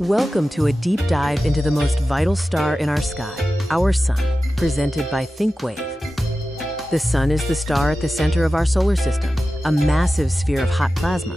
Welcome to a deep dive into the most vital star in our sky, our Sun, presented by ThinkWave. The Sun is the star at the center of our solar system, a massive sphere of hot plasma.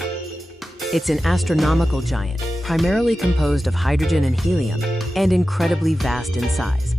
It's an astronomical giant, primarily composed of hydrogen and helium, and incredibly vast in size.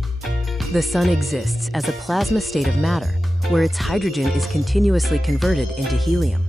The Sun exists as a plasma state of matter, where its hydrogen is continuously converted into helium.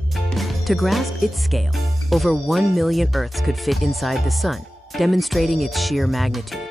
To grasp its scale, over 1 million Earths could fit inside the Sun, demonstrating its sheer magnitude.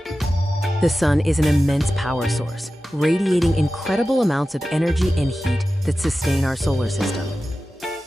The sun is an immense power source, radiating incredible amounts of energy and heat that sustain our solar system.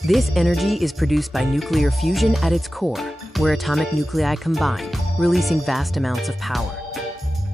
This energy is produced by nuclear fusion at its core, where atomic nuclei combine, releasing vast amounts of power.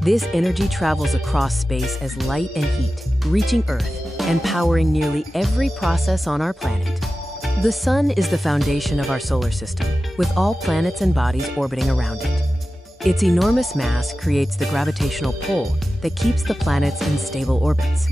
This energy travels across space as light and heat, reaching Earth and powering nearly every process on our planet. The Sun is the foundation of our solar system, with all planets and bodies orbiting around it. Its enormous mass creates the gravitational pull that keeps the planets in stable orbits.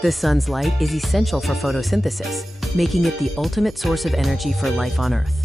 The Sun's light is essential for photosynthesis, making it the ultimate source of energy for life on Earth.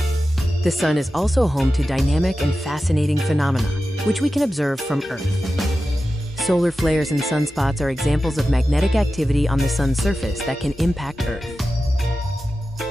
The Sun is also home to dynamic and fascinating phenomena, which we can observe from Earth. Solar flares and sunspots are examples of magnetic activity on the Sun's surface that can impact Earth.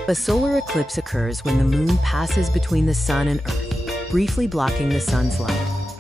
A solar eclipse occurs when the moon passes between the sun and Earth, briefly blocking the sun's light.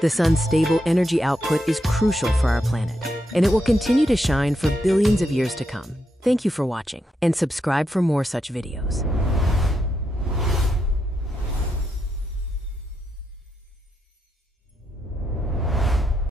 The sun's stable energy output is crucial for our planet, and it will continue to shine for billions of years to come. Thank you for watching, and subscribe for more such videos.